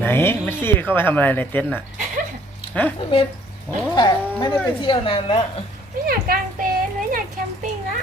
ไหนเมสซี่เข้าไปทำอะไรในเต็นท์น่ะฮะไม่ได้ไม่ได้ไปเที่ยวนานแล้วไม่อยากกางเต็นท์ไม่อยากแคมปิ้งละ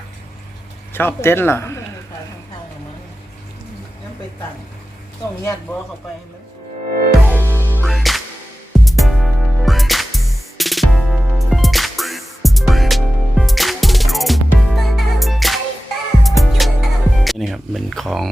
ชอบเต็นท์เหรอขายทางทางมั้งยังไปตังต้องยัดบ่เข้าไปมันนี่ครับเป็นของ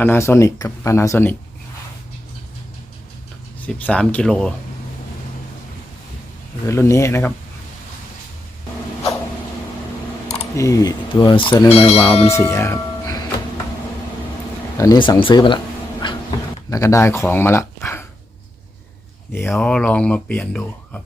Panasonic กับ Panasonic 13 กิโลคือรุ่นนี้นะครับ ที่ตัวเซนนอยวาลมันเสียครับ ตอนนี้สั่งซื้อไปแล้วแล้วก็ได้ของมาละ เดี๋ยวลองมาเปลี่ยนดูครับ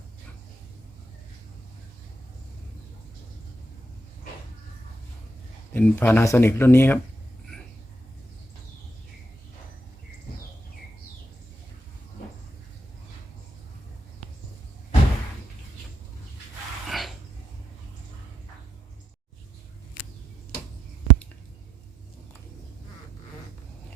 เป็น Panasonic รุ่นนี้ครับ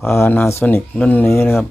Panasonic รุ่นนี้นะครับ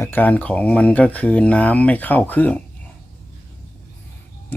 อาการของมันก็คือน้ำไม่เข้าเครื่อง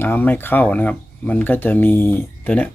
น้ำไม่เข้านะครับ มันก็จะมีตัวเนี้ย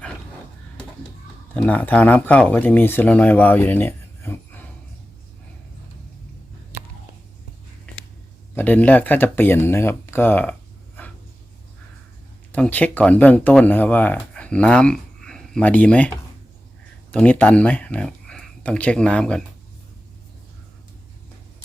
ทางทางน้ำเข้าก็จะมีเซลนอยวาลอยู่ในนี้ประเด็นแรกถ้าจะเปลี่ยนนะครับ ก็ ต้องเช็คก่อนเบื้องต้นนะครับว่าน้ำมาดีไหม ตรงนี้ตันไหมนะครับ ต้องเช็คน้ำก่อน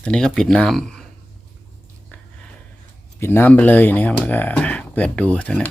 ตอนนี้ก็ปิดน้ำปิดน้ำไปเลยนะครับ แล้วก็เปิดดูตัวนี้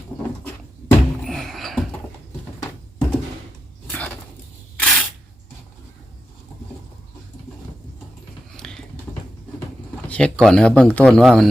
เช็คก่อนนะครับ เบื้องต้นว่ามัน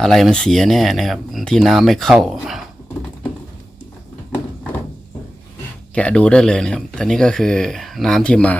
อะไรมันเสียแน่นะครับ ที่น้ำไม่เข้า แกะดูได้เลยนะครับตอนนี้ก็คือน้ำที่มา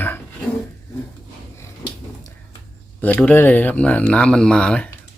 ปิดดูได้เลยครับน้ำมันมาไหม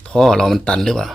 ท่อเรามันตันหรือเปล่า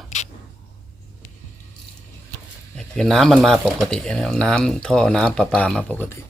คือน้ำมันมาปกตินะน้ำท่อน้ำประปามาปกติ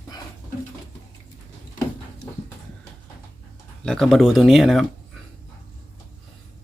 แล้วก็มาดูตรงนี้นะครับ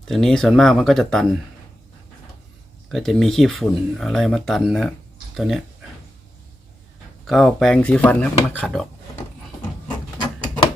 ตรงนี้ส่วนมากมันก็จะตัน ก็จะมีขี้ฝุ่นอะไรมาตันนะตัวเนี้ยก็เอาแปรงสีฟันครับมาขัดออก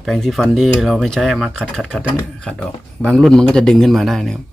แปรงสีฟันที่เราไม่ใช้มาขัดขัดขัดตรงนี้ขัดออก บางรุ่นมันก็จะดึงขึ้นมาได้นะครับ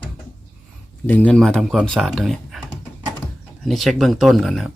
ดึงขึ้นมาทำความสะอาดตรงนี้ อันนี้เช็คเบื้องต้นก่อนนะครับ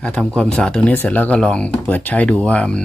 ถ้าทำความสะอาดตรงนี้เสร็จแล้วก็ลองเปิดใช้ดูว่ามัน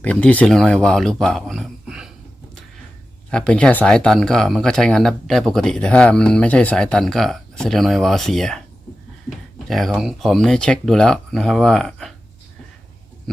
เป็นที่ซิลโนอยวาลวหรือเปล่านะครับถ้าเป็นแค่สายตันก็มันก็ใช้งานได้ไดปกติ แต่ถ้ามันไม่ใช่สายตันก็เซเลนอยวาลเสีย แต่ของผมเนี่ยเช็คดูแล้วนะครับว่า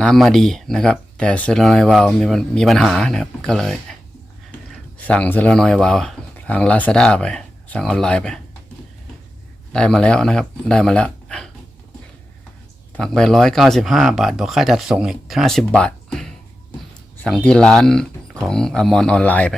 น้ำมาดีนะครับ แต่เซเลนอยวาลมีมีปัญหานะครับ ก็เลย สั่งเซเลนอยวาลทาง Lazada ไป สั่งออนไลน์ไป ได้มาแล้วนะครับ ได้มาแล้ว สั่งไปร้อยเก้าสิบห้าบาท บอกค่าจัดส่งอีกห้าสิบบาท สั่งที่ร้านของอมอนออนไลน์ไป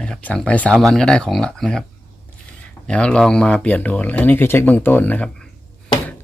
นะครับ สั่งไปสามวันก็ได้ของละนะครับเดี๋ยวลองมาเปลี่ยนดูอันนี้คือเช็คเบื้องต้นนะครับ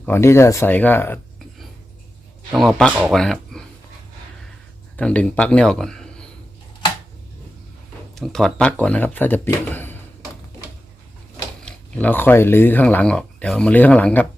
ก่อนที่จะใส่ก็ต้องเอาปลั๊กออกนะครับ ต้องดึงปลั๊กเนี่ยออกก่อน ต้องถอดปลั๊กก่อนนะครับ ถ้าจะเปลี่ยนแล้วค่อยลื้อข้างหลังออก เดี๋ยวมาลื้อข้างหลังครับ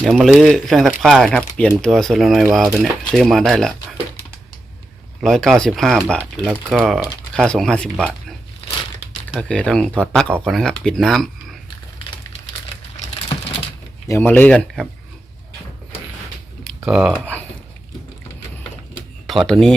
เดี๋ยวมาลื้อเครื่องซักผ้าครับ เปลี่ยนตัวโซลานอยวาลตัวนี้ซื้อมาได้ละร้อยเก้าสิบห้าบาท แล้วก็ค่าส่งห้าสิบบาท ก็คือต้องถอดปลั๊กออกก่อนนะครับ ปิดน้ำเดี๋ยวมาลื้อกันครับ ก็ถอดตัวนี้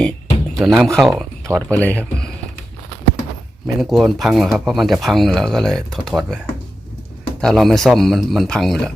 ตัวน้ำเข้าถอดไปเลยครับ ไม่ต้องกลัวมันพังหรอกครับเพราะมันจะพังอยู่แล้วก็เลยถอดถอดไปถ้าเราไม่ซ่อมมันมันพังอยู่แล้ว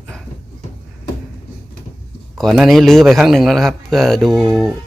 ก่อนหน้านี้ลื้อไปครั้งหนึ่งแล้วนะครับ เพื่อดู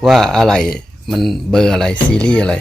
ว่าอะไรมันเบอร์อะไรซีรีส์อะไร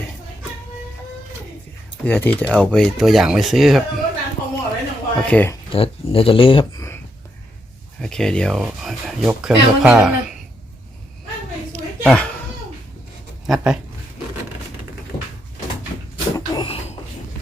เพื่อที่จะเอาไปตัวอย่างไปซื้อครับ โอเคเดี๋ยวเดี๋ยวจะลื้อครับ โอเค เดี๋ยวยกเครื่องซักผ้าอะงัดไป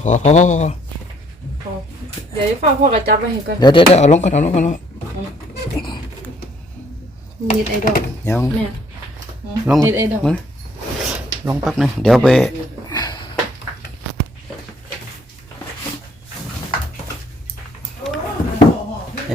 พอพอพอพออเดี๋ยวฟังพ่อกระจับไปให้ก่อนเดี๋ยวเดี๋ยวเดี๋ยวเอาลงก่อนเอาลงก่อนเอาลงนิดไอดอลเดี๋ยวแม่ลงนิดไอดอลมาลงแป๊บนึงเดี๋ยวไป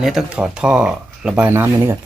นี้ต้องถอดท่อระบายน้ำอันนี้ก่อน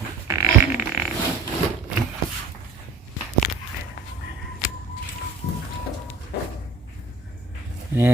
นี่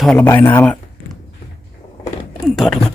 ท่อระบายน้ำอะถอดก่อน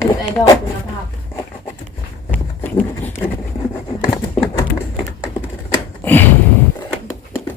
นิดไอดอลคุณภาพ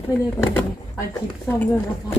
ไม่ได้เป็นยังไง อัดคลิปซ่อมเรื่องกระเพาะ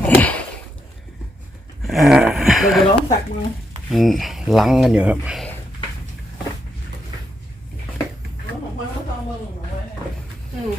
เดี๋ยวจะร้องสักมึงมันลังกันอยู่ครับของมันก็ต้องมึงเอาไว้อืม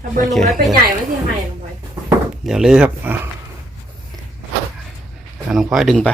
ถ้าเบอร์ลงแล้วเป็นใหญ่ไม่ใช่ไฮลงไปเดี๋ยวลื้อครับอะอะน้องพลอยดึงไป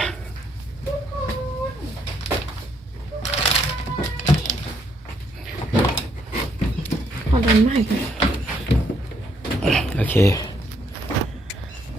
พอดันมากเลยโอเค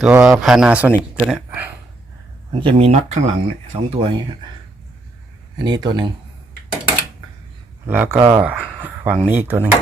ตัวพานาโซนิกตัวเนี้ย มันจะมีน็อตข้างหลังสองตัวอย่างเงี้ยอันนี้ตัวหนึ่ง แล้วก็ฝั่งนี้อีกตัวหนึ่ง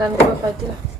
ดันเข้าไปที่ละ พา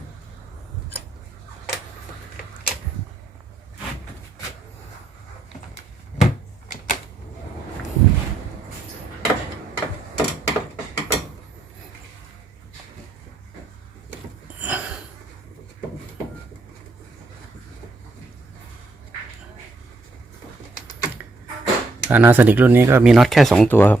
นาโซนิกรุ่นนี้ก็มีน็อตแค่สองตัวครับ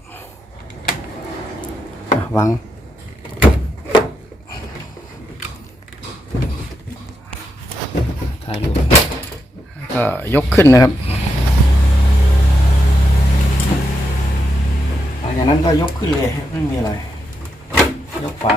วางถ่ายรูปก็ยกขึ้นนะครับหลังจากนั้นก็ยกขึ้นเลยไม่มีอะไร ยกฝา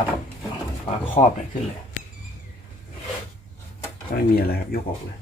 ฝาครอบเนี่ยขึ้นเลย ก็ไม่มีอะไรครับ ยกออกเลย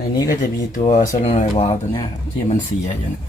ในนี้ก็จะมีตัวโซลนอยวาลตัวนี้ครับที่มันเสียอยู่นี่ย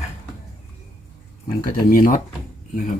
มันก็จะมีน็อตนะครับ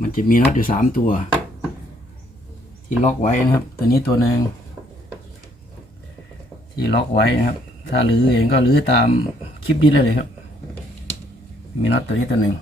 มันจะมีน็อตอยู่สามตัว ที่ล็อกไว้นะครับ ตัวนี้ตัวหนึ่งที่ล็อกไว้นะครับ ถ้าลื้อเองก็ลื้อตามคลิปนี้เลยเลยครับ มีน็อตตัวนี้ตัวหนึ่ง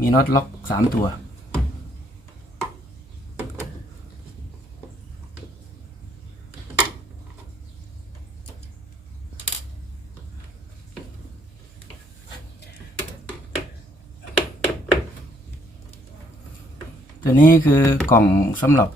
มีน็อตล็อกสามตัว ตัวนี้คือกล่องสำหรับ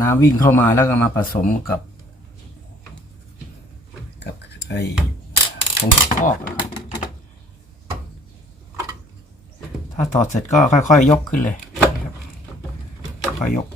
น้ำวิ่งเข้ามาแล้วก็มาผสมกับ กับไอ้ผงซักฟอกถ้าถอดเสร็จก็ค่อยๆยกขึ้นเลยครับค่อยยก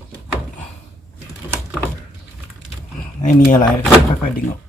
ไม่มีอะไรค่อยๆดึงออก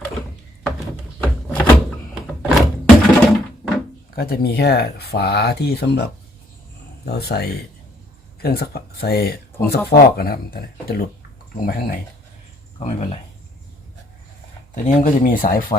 ก็จะมีแค่ฝาที่สำหรับเราใส่ เครื่องซักใส่ผงซักฟอกอะนะครับแต่จะหลุดลงไปข้างในก็ไม่เป็นไรต่นี้มันก็จะมีสายไฟ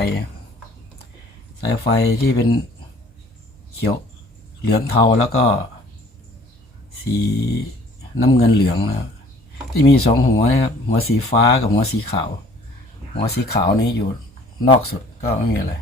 สายไฟที่เป็นเขียวเหลืองเทาแล้วก็ สีน้ำเงินเหลืองนะครับที่มีสองหัวนะครับหัวสีฟ้ากับหัวสีขาว หัวสีขาวนี้อยู่นอกสุดก็ไม่มีอะไร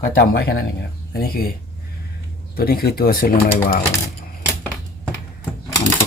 ก็จำไว้แค่นั้นเองครับอันนี้คือ ตัวนี้คือตัวโซลนอยวาล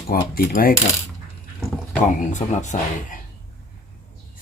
นะครับมันประกอบติดไว้กับกล่องสำหรับใส่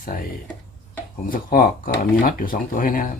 ใส่ผงซักฟอกก็มีน็อตอยู่สองตัวให้นะครับ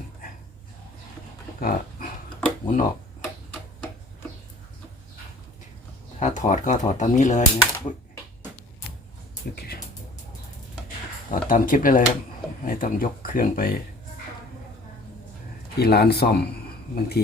ก็หมุนออก ถ้าถอดก็ถอดตามนี้เลยนะถอดตามคลิปได้เลยครับ ไม่ต้องยกเครื่องไป ที่ร้านซ่อมบางที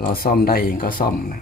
เราซ่อมได้เองก็ซ่อมนะ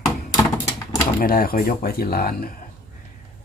ซ่อมไม่ได้ค่อยยกไปที่ร้าน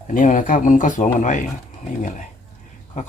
อันนี้มันก็มันก็สวมกันไว้ ไม่มีอะไร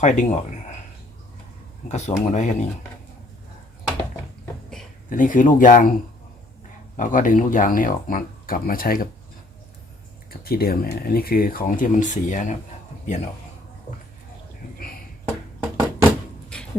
ค่อยๆดึงออก มันก็สวมกันไว้แค่นี้แต่นี่คือลูกยาง เราก็ดึงลูกยางนี้ออกมากลับมาใช้กับ กับที่เดิมอันนี้คือของที่มันเสียนะครับ เปลี่ยนออก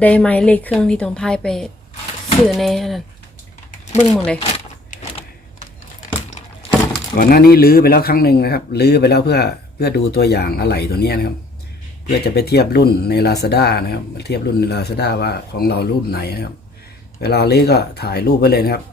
ได้ไหมเลขเครื่องที่ตรงท้ายไปสื่อในอันนั้นเบิ่งหมดเลย ก่อนหน้านี้ลื้อไปแล้วครั้งหนึ่งนะครับลื้อไปแล้วเพื่อเพื่อดูตัวอย่างอะไหล่ตัวนี้นะครับ เพื่อจะไปเทียบรุ่นใน Lazada นะครับเทียบรุ่นใน Lazada ว่าของเรารุ่นไหนนะครับ เวลาลื้อก็ถ่ายรูปไว้เลยนะครับ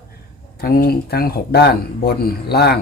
ทั้งทั้งหกด้านบนล่าง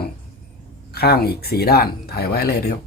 ข้างอีกสี่ด้านถ่ายไว้เลยนะครับ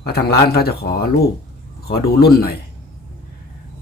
เพราะทางร้านเขาจะขอรูปขอดูรุ่นหน่อย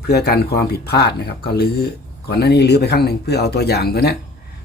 เพื่อกันความผิดพลาดนะครับ ก็ลื้อก่อนหน้านี้ลื้อไปครั้งหนึ่งเพื่อเอาตัวอย่างตัวเนี้ย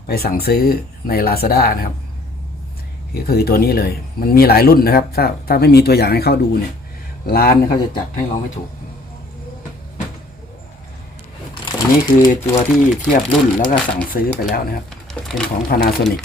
ไปสั่งซื้อใน Lazada นะครับ ก็คือตัวนี้เลย มันมีหลายรุ่นนะครับ ถ้าถ้าไม่มีตัวอย่างให้เข้าดูเนี่ย ร้านเขาจะจัดให้เราไม่ถูกอันนี้คือตัวที่เทียบรุ่นแล้วก็สั่งซื้อไปแล้วนะครับ เป็นของ Panasonic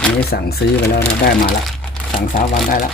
อันนี้สั่งซื้อไปแล้วนะได้มาละ สั่งสาวันได้ละ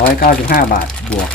ร้อยเก้าสิบห้าบาทบวก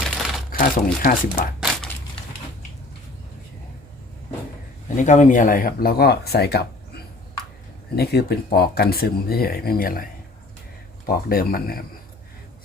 ค่าส่งอีกห้าสิบบาท อันนี้ก็ไม่มีอะไรครับ เราก็ใส่กลับ อันนี้คือเป็นปอกกันซึมเฉยๆไม่มีอะไร ปอกเดิมมันนะครับ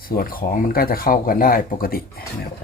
ส่วนของมันก็จะเข้ากันได้ปกตินะครับ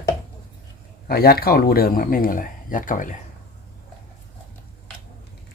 ก็ยัดเข้ารูเดิมครับไม่มีอะไร ยัดเข้าไปเลย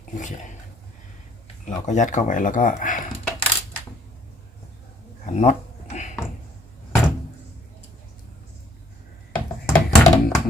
โอเคเราก็ยัดเข้าไปแล้วก็ขันน็อต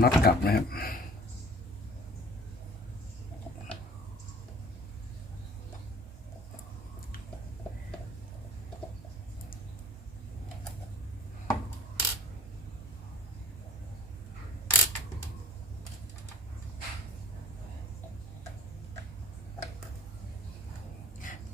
น็อตกลับนะครับ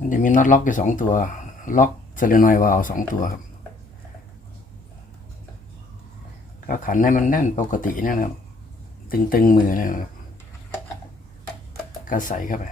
มันจะมีน็อตล็อกอยู่สองตัว ล็อกเซเลนอยวาลสองตัวครับ ก็ขันให้มันแน่นปกตินี่นะครับ ตึงๆมือนี่ยนะครับ ก็ใส่เข้าไป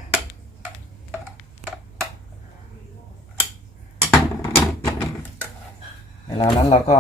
เวลานั้นเราก็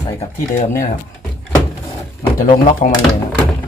ใส่กับที่เดิมเนี่ยครับ มันจะลงล็อกของมันเลยนะครับ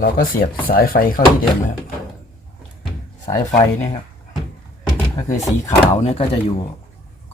เรา ก็เสียบสายไฟเข้าที่เดิมครับ สายไฟเนี่ยครับ ก็คือสีขาวเนี่ยก็จะอยู่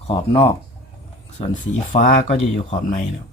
ขอบนอก ส่วนสีฟ้าก็จะอยู่ขอบในนะครับ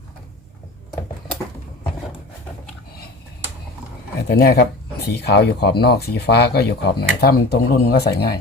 แต่เนี่ยครับ สีขาวอยู่ขอบนอก สีฟ้าก็อยู่ขอบใน ถ้ามันตรงรุ่นก็ใส่ง่าย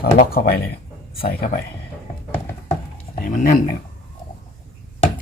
เราล็อกเข้าไปเลย ใส่เข้าไป ใส่มันแน่นนะครับ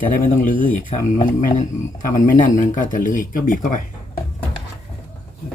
จะได้ไม่ต้องลื้ออีกถ้ามันไม่แน่นถ้ามันไม่แน่นมันก็จะลื้ออีกก็บีบเข้าไป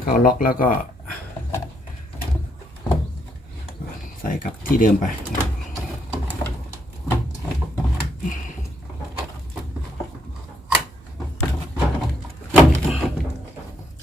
เข้าล็อกแล้วก็ ใส่กลับที่เดิมไป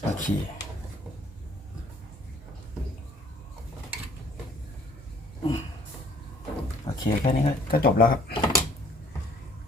โอเคโอเคแค่นี้ก็จบแล้วครับ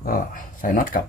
ก็ใส่น็อตกลับ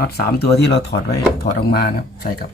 น็อตสามตัวที่เราถอดไว้ถอดออกมานะครับ ใส่กับ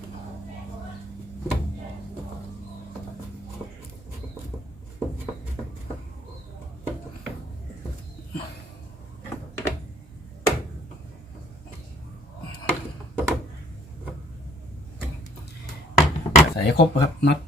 ใส่ให้ครบครับน็อต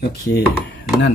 โอเคนั่น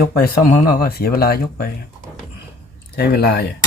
ยกไปซ่อมข้างนอกก็เสียเวลายกไป ใช้เวลาอะ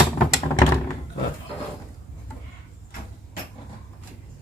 ก็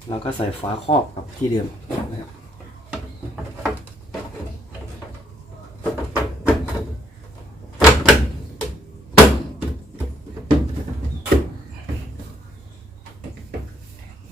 เราก็ใส่ฝาครอบกับที่เดิมนะครับ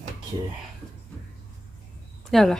โอเคเดี๋ยวเหรอ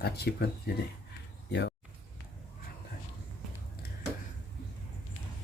ตัดคลิปกันจะได้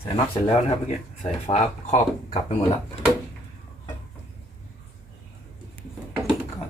ส่น็อตเสร็จแล้วนะครับเมื่อกี้ใส่ฟ้าครอบกลับไปหมดแล้วก็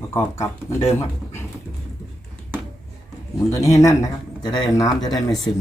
ประกอบกลับเหมือนเดิมครับหมุนตัวนี้ให้แน่นนะครับ จะได้น้ำจะได้ไม่ซึม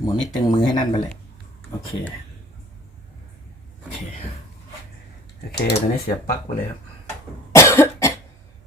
หมุนให้ตึงมือให้แน่นไปเลยโอเคโอเคโอเคตอนนี้เสียบปลั๊กไปเลยครับ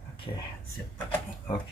โอเคเสียบปลั๊กโอเค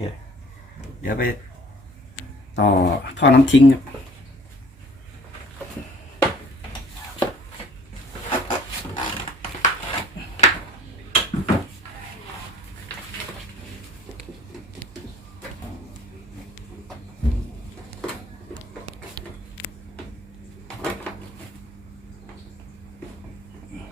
เดี๋ยวไปต่อท่อน้ำทิ้งครับ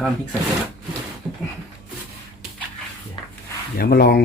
ท่อนพริกเสร็จแล้วเดี๋ยวมาลอง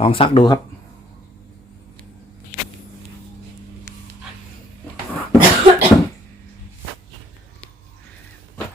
ลองซักดูครับ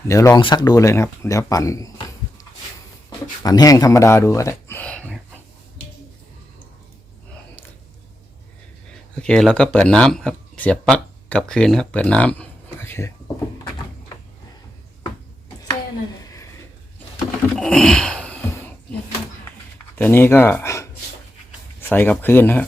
เดี๋ยวลองซักดูเลยนะครับ เดี๋ยวปั่น ปั่นแห้งธรรมดาดูก็ได้โอเค แล้วก็เปิดน้ำครับ เสียบปลั๊กกลับคืนครับ เปิดน้ำโอเค นนั้นน่ะตัวนี้ก็ใส่กับคืนนะครับ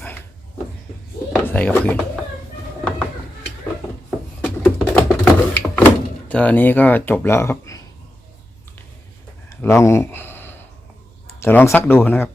ใส่กับคืนตัวนี้ก็จบแล้วครับ ลองจะลองซักดูนะครับ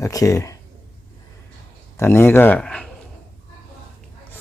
โอเค ตอนนี้ก็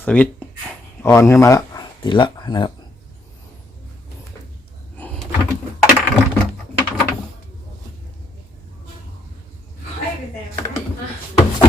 สวิตช์ออนขึ้นมาแล้ว ติดแล้วนะครับ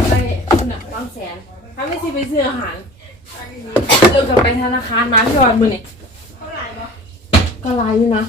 ไปคุณอะบางแสนถ้าไม่สิไปซื้ออาหาร เลิกกับไปธนาคารมาพี่วันมือนี่ก็หลายอยู่นะ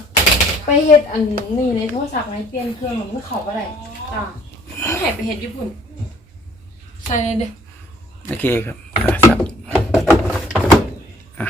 ไปเฮ็ดอันนี้ในโทรศัพท์ไงเปลี่ยนเครื่องมันเขาก็ได้จ้าไม่ให้ไปเฮ็ดญี่ปุ่น ใส่เลยเด้อโอเคครับอะซักอะ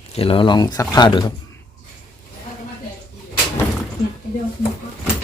โอเคเราลองซักผ้าดูครับเดี๋ยวใส่อะฟับเต๋อฟับฟับฟับเออจบแล้ว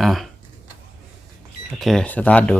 อะโอเคสตาร์ทดู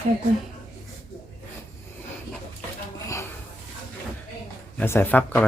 ใส่ไปแล้วใส่ฟับเข้าไป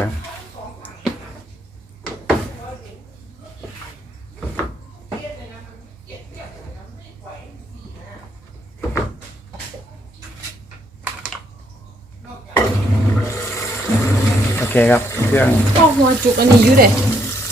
โอเคครับ เครื่องข้อหัวจุกอันนี้อยู่เด้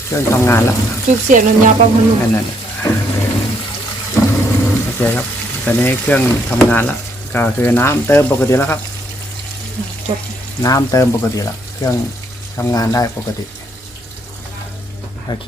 เครื่องทำงานแล้วจุกเสียบน้ำยาปลาพนุ่มนั่นนั่นโอเคครับตอนนี้เครื่องทำงานแล้วก็คือน้ำเติมปกติแล้วครับจบน้ำเติมปกติแล้วเครื่องทำงานได้ปกติโอเค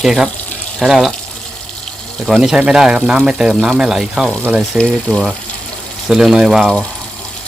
เคครับ ใช้ได้ละแต่ก่อนนี้ใช้ไม่ได้ครับน้ำไม่เติมน้ำไม่ไหลเข้าก็เลยซื้อตัวซเลนอยวาล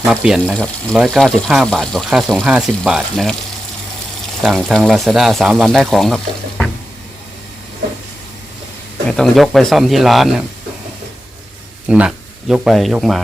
มาเปลี่ยนนะครับร้อยเก้าสิบห้าบาทบวกค่าส่งห้าสิบบาทนะครับสั่งทางลาซาด้าสามวันได้ของครับ ไม่ต้องยกไปซ่อมที่ร้านนะหนักยกไปยกมา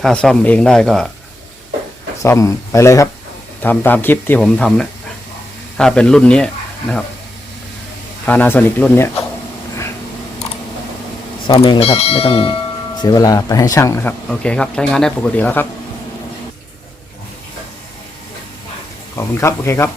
ถ้าซ่อมเองได้ก็ ซ่อมไปเลยครับทำตามคลิปที่ผมทำนะ ถ้าเป็นรุ่นนี้นะครับ พานาโซนิกรุ่นเนี้ยซ่อมเองเลยครับ ไม่ต้องเสียเวลาไปให้ช่างนะครับ โอเคครับ ใช้งานได้ปกติแล้วครับ ขอบคุณครับ โอเคครับ